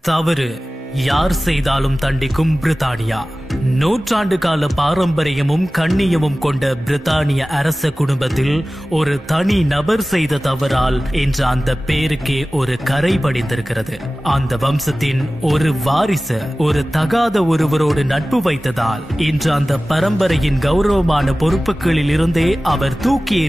தவறு யார் செய்தாலும் தண்டிக்கும் பிரித்தானியா. நூற்றாண்டு கால பாரம்பரியமும் கண்ணியமும் கொண்ட பிரித்தானிய அரச குடும்பத்தில் ஒரு தனி நபர் செய்த தவறால் இன்று அந்த பேருக்கே ஒரு கரை படிந்திருக்கிறது. அந்த வம்சத்தின் ஒரு வாரிசு ஒரு தகாத ஒருவரோடு நட்பு வைத்ததால் இன்று அந்த பரம்பரையின் கௌரவமான பொறுப்புகளில் இருந்தே அவர் தூக்கி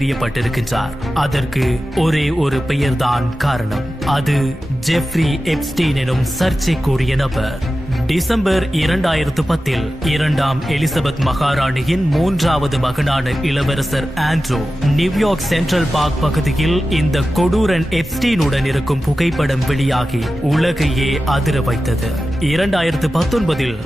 எறியப்பட்டிருக்கின்றார். அதற்கு ஒரே ஒரு பெயர்தான் காரணம். அது ஜெஃப்ரி எப்ஸ்டீன் எனும் சர்ச்சைக்குரிய நபர். டிசம்பர் இரண்டாயிரத்து பத்தில் இரண்டாம் எலிசபெத் மகாராணியின் மூன்றாவது மகனான இளவரசர் ஆண்ட்ரூ நியூயார்க் சென்ட்ரல் பார்க் பகுதியில் இந்த கொடூரன் எப்ஸ்டீனுடன் இருக்கும் புகைப்படம் வெளியாகி உலகையே அதிர வைத்தது. இரண்டாயிரத்து பத்தொன்பதில்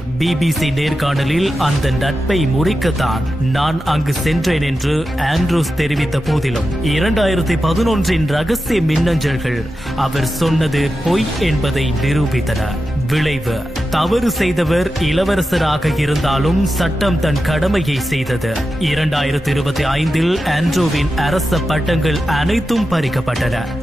பிபிசி நேர்காணலில் அந்த நட்பை முறிக்கத்தான் நான் அங்கு சென்றேன் என்று ஆண்ட்ரூஸ் தெரிவித்த போதிலும் இரண்டாயிரத்தி பதினொன்றின் ரகசிய மின்னஞ்சல்கள் அவர் சொன்னது பொய் என்பதை நிரூபித்தன. விளைவு. தவறு செய்தவர் இளவரசராக இருந்தாலும் சட்டம் தன் கடமையை செய்தது. இரண்டாயிரத்தி இருபத்தி ஐந்தில் ஆண்ட்ரோவின் அரச பட்டங்கள் அனைத்தும் பறிக்கப்பட்டன.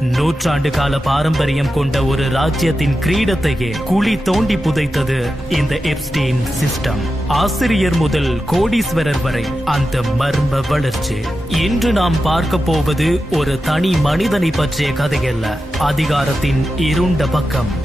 நூற்றாண்டு கால பாரம்பரியம் கொண்ட ஒரு ராஜ்யத்தின் கிரீடத்தையே குழி தோண்டி புதைத்தது இந்த எப்ஸ்டீன் சிஸ்டம். ஆசிரியர் முதல் கோடீஸ்வரர் வரை அந்த மர்ம வளர்ச்சி. இன்று நாம் பார்க்க போவது ஒரு தனி மனிதனை பற்றிய கதையல்ல. அதிகாரத்தின் இருண்ட பக்கம்.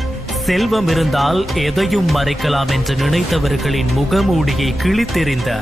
செல்வம் இருந்தால் எதையும் மறைக்கலாம் என்று நினைத்தவர்களின் முகமூடியை கிழித்தெறிந்த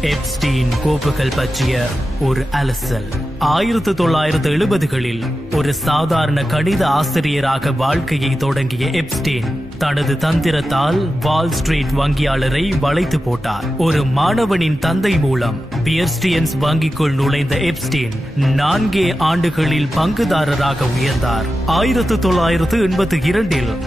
எப்ஸ்டீன் கோப்புகள் பற்றிய ஒரு அலசல். ஆயிரத்தி தொள்ளாயிரத்து எழுபதுகளில் ஒரு சாதாரண கணித ஆசிரியராக வாழ்க்கையை தொடங்கிய எப்ஸ்டீன் தனது தந்திரத்தால் வால் ஸ்ட்ரீட் வங்கியாளரை வளைத்து போட்டார். ஒரு மாணவனின் தந்தை மூலம் பியர்ஸ்டியன்ஸ் வங்கிக்குள் நுழைந்த எப்ஸ்டீன் நான்கே ஆண்டுகளில் பங்குதாரராக உயர்ந்தார். ஆயிரத்து தொள்ளாயிரத்து எண்பத்தி இரண்டில்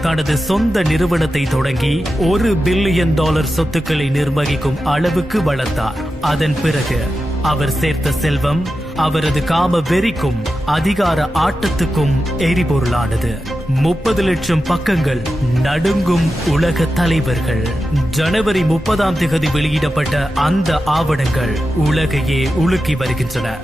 தனது சொந்த நிறுவனத்தை தொடங்கி ஒரு பில்லியன் டாலர் சொத்துக்களை நிர்வகிக்கும் அளவுக்கு வளர்த்தார். அதன் பிறகு அவர் சேர்த்த செல்வம் அவரது காம வெறிக்கும் அதிகார ஆட்டத்துக்கும் எரிபொருளானது. முப்பது லட்சம் பக்கங்கள் நடுங்கும் உலக தலைவர்கள். ஜனவரி முப்பதாம் தேதி வெளியிடப்பட்ட அந்த ஆவணங்கள் உலகையே உலுக்கி வருகின்றன.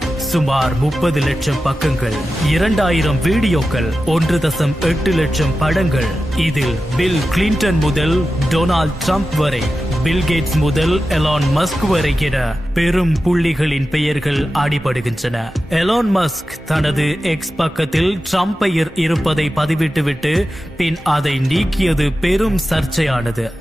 சுமார் முப்பது லட்சம் பக்கங்கள் இரண்டாயிரம் வீடியோக்கள் ஒன்று தசம் எட்டு லட்சம் படங்கள். இதில் பில் கிளின்டன் முதல் டொனால்ட் ட்ரம்ப் வரை பில்கேட்ஸ் முதல் எலான் மஸ்க் வரை என பெரும் புள்ளிகளின் பெயர்கள் அடிபடுகின்றன. எலோன் மஸ்க் தனது எக்ஸ் பக்கத்தில் ட்ரம்ப் பெயர் இருப்பதை பதிவிட்டுவிட்டு பின் அதை நீக்கியது பெரும் சர்ச்சையானது.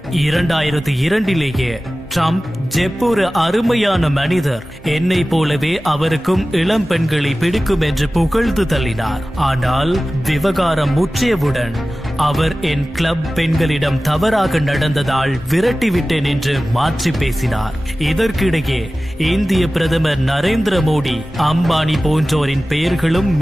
இரண்டாயிரத்தி இரண்டிலேயே ட்ரம்ப் ஜெப்பொரு அருமையான மனிதர். என்னை போலவே அவருக்கும் இளம் பெண்களை பிடிக்கும் என்று புகழ்ந்து தள்ளினார். ஆனால் விவகாரம் முற்றியவுடன் அவர் என் கிளப் பெண்களிடம் தவறாக நடந்ததால் விரட்டிவிட்டேன் என்று மாற்றி பேசினார். இதற்கிடையே இந்திய பிரதமர் நரேந்திர மோடி அம்பானி போன்றோரின் பெயர்களும்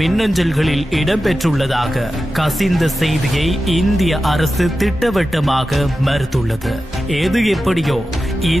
மின்னஞ்சல்களில் இடம்பெற்றுள்ளதாக கசிந்த செய்தியை இந்திய அரசு திட்டவட்டமாக மறுத்துள்ளது. எது எப்படியோ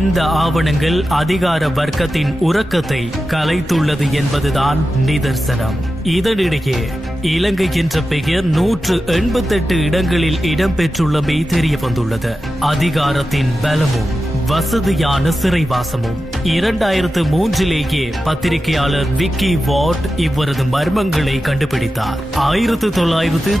இந்த ஆவணங்கள் அதிகார வர்க்கத்தின் உறக்கத்தை கலைத்துள்ளது என்பதுதான் நிதர்சனம். இதனிடையே இலங்கை என்ற பெயர் நூற்று எண்பத்தெட்டு இடங்களில் இடம்பெற்றுள்ளமை தெரிய வந்துள்ளது அதிகாரத்தின் பலமும் வசதியான சிறைவாசமும். இரண்டாயிரத்து மூன்றிலேயே பத்திரிகையாளர் விக்கி வாட் இவரது மர்மங்களை கண்டுபிடித்தார். ஆயிரத்து தொள்ளாயிரத்து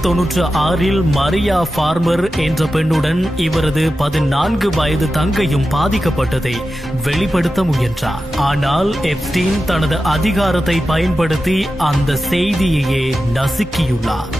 தொன்னூற்று ஆறில் மரியா ஃபார்மர் என்ற பெண்ணுடன் இவரது பதினான்கு வயது தங்கையும் பாதிக்கப்பட்டதை வெளிப்படுத்த முயன்றார். ஆனால் எப்டீன் தனது அதிகாரத்தை பயன்படுத்தி அந்த செய்தியையே நசுக்கியுள்ளார்.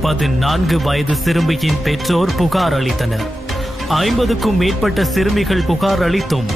பதினான்கு வயது சிறுமியின் பெற்றோர் புகார் அளித்தனர். ஐம்பதுக்கும் மேற்பட்ட சிறுமிகள் புகார் அளித்தும்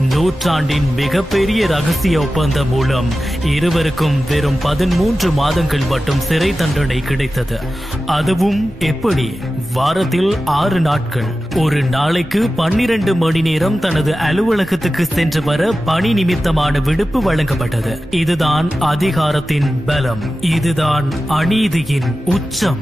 நூற்றாண்டின் மிகப்பெரிய ரகசிய ஒப்பந்தம் மூலம் இருவருக்கும் வெறும் பதிமூன்று மாதங்கள் மட்டும் சிறை தண்டனை கிடைத்தது. அதுவும் எப்படி? வாரத்தில் ஆறு நாட்கள். ஒரு நாளைக்கு பன்னிரண்டு மணி நேரம் தனது அலுவலகத்துக்கு சென்று வர பணி நிமித்தமான விடுப்பு வழங்கப்பட்டது. இதுதான் அதிகாரத்தின் பலம். இதுதான் அநீதியின் உச்சம்.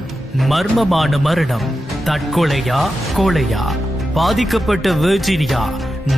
மர்மமான மரணம். தற்கொலையா? கொலையா? பாதிக்கப்பட்ட வெர்ஜீனியா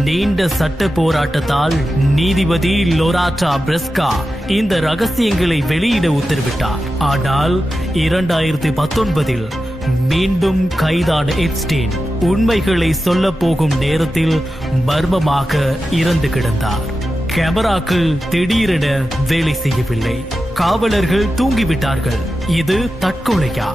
நீண்ட சட்ட போராட்டத்தால் நீதிபதி லொராட்டா பிரெஸ்கா இந்த ரகசியங்களை வெளியிட உத்தரவிட்டார். ஆனால் இரண்டாயிரத்தி பத்தொன்பதில் மீண்டும் கைதான எப்ஸ்டீன் உண்மைகளை சொல்ல போகும் நேரத்தில் மர்மமாக இறந்து கிடந்தார். கேமராக்கள் திடீரென வேலை செய்யவில்லை. காவலர்கள் தூங்கிவிட்டார்கள். இது தற்கொலையா?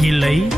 இல்லை.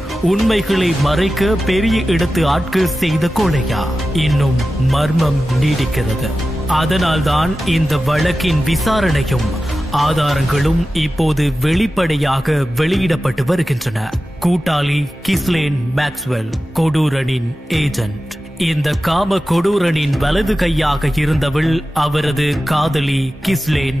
உண்மைகளை மறைக்க பெரிய இடத்து ஆட்கள் செய்த கொலையா? இன்னும் மர்மம் நீடிக்கிறது. அதனால்தான் இந்த வழக்கின் விசாரணையும் ஆதாரங்களும் இப்போது வெளிப்படையாக வெளியிடப்பட்டு வருகின்றன. கூட்டாளி கிஸ்லேன் மேக்ஸ்வெல் கொடூரனின் ஏஜென்ட். இந்த காம கொடூரனின் வலது கையாக இருந்தவள் அவரது காதலி கிஸ்லேன்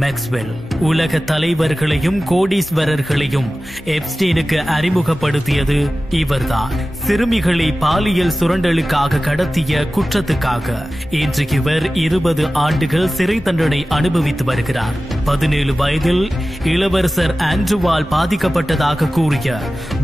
மேக்ஸ்வெல். உலக தலைவர்களையும் கோடீஸ்வரர்களையும் எப்ஸ்டீனுக்கு அறிமுகப்படுத்தியது இவர்தான். சிறுமிகளை பாலியல் சுரண்டலுக்காக கடத்திய குற்றத்துக்காக இன்று இவர் இருபது ஆண்டுகள் சிறை தண்டனை அனுபவித்து வருகிறார். பதினேழு வயதில் இளவரசர் ஆண்ட்ரூவால் பாதிக்கப்பட்டதாக கூறிய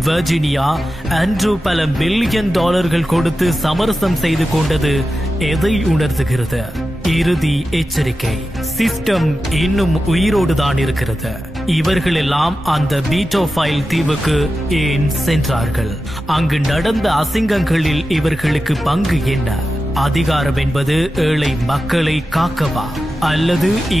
வெர்ஜினியா ஆண்ட்ரூ பல மில்லியன் டாலர்கள் கொடுத்து சமரசம் செய்து கொண்டது எதை உணர்த்துகிறது? இறுதி எச்சரிக்கை. சிஸ்டம் இன்னும் உயிரோடு தான் இருக்கிறது. இவர்கள் எல்லாம் அந்த பீட்டோஃபைல் தீவுக்கு ஏன் சென்றார்கள்? அங்கு நடந்த அசிங்கங்களில் இவர்களுக்கு பங்கு என்ன? அதிகாரம் என்பது ஏழை மக்களை காக்கவா? அல்லது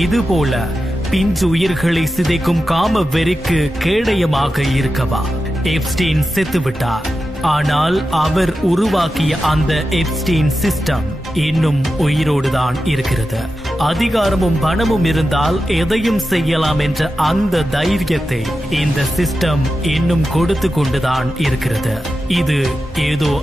இது போல பிஞ்சு உயிர்களை சிதைக்கும் காம வெறிக்கு கேடயமாக இருக்கவா? எப்ஸ்டீன் செத்துவிட்டார். ஆனால் அவர் உருவாக்கிய அந்த எப்ஸ்டீன் சிஸ்டம் இன்னும் உயிரோடுதான் இருக்கிறது. அதிகாரமும் பணமும் இருந்தால் எதையும் செய்யலாம் என்ற அந்த தைரியத்தை இந்த சிஸ்டம் இன்னும் கொடுத்து கொண்டுதான் இருக்கிறது. இது ஏதோ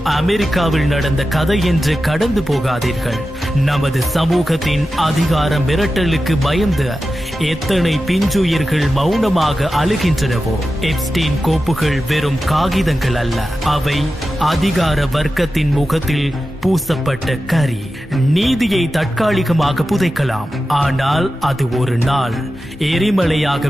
அமெரிக்காவில் நடந்த கதை என்று கடந்து போகாதீர்கள். நமது சமூகத்தின் அதிகார மிரட்டலுக்கு பயந்து எத்தனை பிஞ்சுயிர்கள் மௌனமாக அழுகின்றனவோ எப்ஸ்டீன் கோப்புகள் வெறும் காகிதங்கள் அல்ல. அவை அதிகார வர்க்கத்தின் முகத்தில் பூசப்பட்ட கரி. நீதியை தற்காலிகமாக புதைக்கலாம். ஆனால் அது ஒரு நாள். எரிமலையாக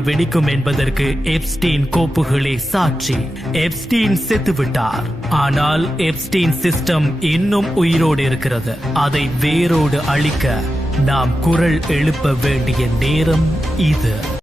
வெடிக்கும் என்பதற்கு எப்ஸ்டீன் கோப்புகளே சாட்சி. எப்ஸ்டீன் செத்துவிட்டார். ஆனால் எப்ஸ்டீன் சிஸ்டம் இன்னும் உயிரோடு இருக்கிறது. அதை வேறு உயிரோடு அழிக்க நாம் குரல் எழுப்ப வேண்டிய நேரம் இது.